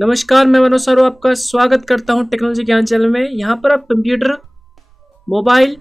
नमस्कार, मैं मनोज सर आपका स्वागत करता हूँ टेक्नोलॉजी ज्ञान चैनल में। यहाँ पर आप कंप्यूटर, मोबाइल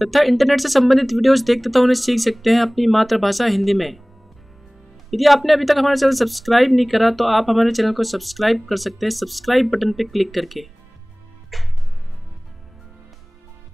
तथा इंटरनेट से संबंधित वीडियोस देख तथा उन्हें सीख सकते हैं अपनी मातृभाषा हिंदी में। यदि आपने अभी तक हमारा चैनल सब्सक्राइब नहीं करा तो आप हमारे चैनल को सब्सक्राइब कर सकते हैं, सब्सक्राइब बटन पर क्लिक करके।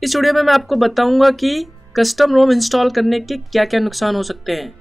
इस वीडियो में मैं आपको बताऊँगा कि कस्टम रोम इंस्टॉल करने के क्या क्या नुकसान हो सकते हैं।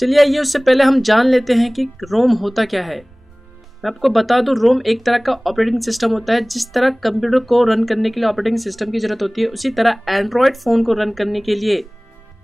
चलिए आइए उससे पहले हम जान लेते हैं कि रोम होता क्या है। मैं आपको बता दूँ, रोम एक तरह का ऑपरेटिंग सिस्टम होता है, जिस तरह कंप्यूटर को रन करने के लिए ऑपरेटिंग सिस्टम की ज़रूरत होती है, उसी तरह एंड्रॉयड फ़ोन को रन करने के लिए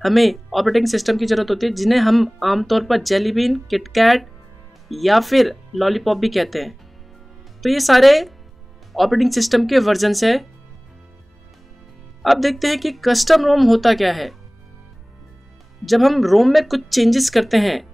हमें ऑपरेटिंग सिस्टम की ज़रूरत होती है, जिन्हें हम आमतौर पर जेलीबीन किटकैट या फिर लॉलीपॉप भी कहते हैं। तो ये सारे ऑपरेटिंग सिस्टम के वर्जन है। अब देखते हैं कि कस्टम रोम होता क्या है। जब हम रोम में कुछ चेंजेस करते हैं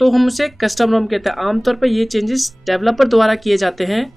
तो हम उसे कस्टम रोम कहते हैं। आमतौर पर ये चेंजेस डेवलपर द्वारा किए जाते हैं।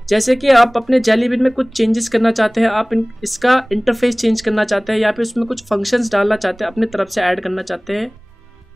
जैसे कि आप अपने जेलीबिन में कुछ चेंजेस करना चाहते हैं, आप इसका इंटरफेस चेंज करना चाहते हैं, या फिर उसमें कुछ फ़ंक्शंस डालना चाहते हैं, अपने तरफ़ से ऐड करना चाहते हैं।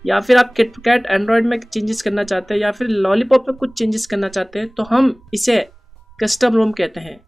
या फिर आप किटकैट एंड्रॉयड में चेंजेस करना चाहते हैं, या फिर लॉलीपॉप में कुछ चेंजेस करना चाहते हैं तो हम इसे कस्टम रोम कहते हैं।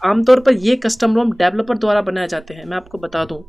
आमतौर पर ये कस्टम रोम डेवलपर द्वारा बनाए जाते हैं। मैं आपको बता दूँ।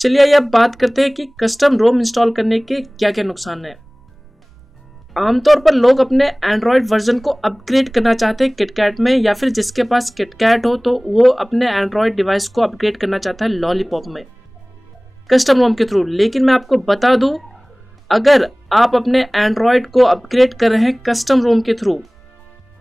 चलिए अब बात करते हैं कि कस्टम रोम इंस्टॉल करने के क्या क्या नुकसान है। आमतौर पर लोग अपने एंड्रॉयड वर्जन को अपग्रेड करना चाहते हैं किटकैट में या फिर जिसके पास किटकैट हो तो वो अपने एंड्रॉयड डिवाइस को अपग्रेड करना चाहता है लॉलीपॉप में। कस्टम रोम के थ्रू लेकिन मैं आपको बता दूँ, अगर आप अपने एंड्रॉयड को अपग्रेड कर रहे हैं कस्टम रोम के थ्रू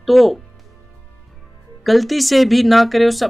तो गलती से भी ना करें उस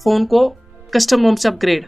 फ़ोन को कस्टम रोम से अपग्रेड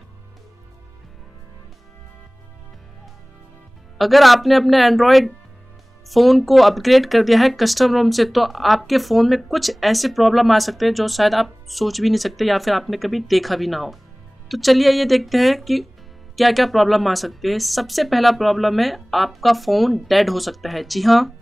अगर आपने अपने एंड्रॉयड फ़ोन को अपग्रेड कर दिया है कस्टम रोम से तो आपके फ़ोन में कुछ ऐसे प्रॉब्लम आ सकते हैं जो शायद आप सोच भी नहीं सकते या फिर आपने कभी देखा भी ना हो। तो चलिए ये देखते हैं कि क्या क्या प्रॉब्लम आ सकते हैं। सबसे पहला प्रॉब्लम है, आपका फ़ोन डेड हो सकता है। जी हाँ।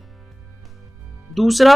दूसरा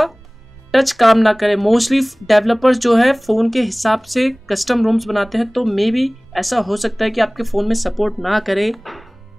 टच काम ना करे। मोस्टली डेवलपर्स जो है फ़ोन के हिसाब से कस्टम रोम्स बनाते हैं तो मे भी ऐसा हो सकता है कि आपके फ़ोन में सपोर्ट ना करे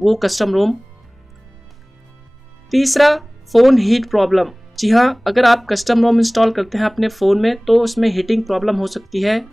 वो कस्टम रोम तीसरा फ़ोन हीट प्रॉब्लम जी हाँ अगर आप कस्टम रोम इंस्टॉल करते हैं अपने फ़ोन में तो उसमें हीटिंग प्रॉब्लम हो सकती है।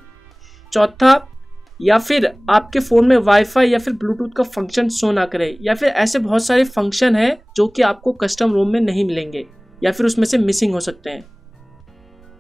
चौथा, या फिर आपके फ़ोन में वाईफाई या फिर ब्लूटूथ का फ़ंक्शन शो ना करे, या फिर ऐसे बहुत सारे फ़ंक्शन हैं जो कि आपको कस्टम रोम में नहीं मिलेंगे, या फिर उसमें से मिसिंग हो सकते हैं।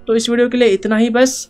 तो इस वीडियो के लिए इतना ही बस।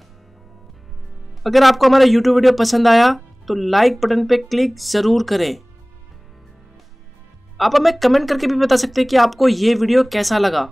अगर आपको हमारा यूट्यूब वीडियो पसंद आया तो लाइक बटन पे क्लिक ज़रूर करें। आप हमें कमेंट करके भी बता सकते हैं कि आपको ये वीडियो कैसा लगा।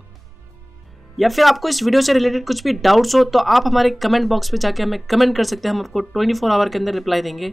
या फिर आपको इस वीडियो से रिलेटेड कुछ भी डाउट्स हो तो आप हमारे कमेंट बॉक्स पे जाके हमें कमेंट कर सकते हैं। हम आपको 24 फोर आवर के अंदर रिप्लाई देंगे।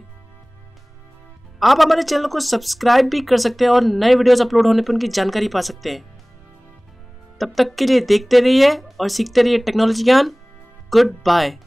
आप हमारे चैनल को सब्सक्राइब भी कर सकते हैं और नए वीडियोस अपलोड होने पर उनकी जानकारी पा सकते हैं। तब तक के लिए देखते रहिए और सीखते रहिए टेक्नोलॉजी ज्ञान। Good bye.